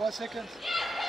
Five seconds.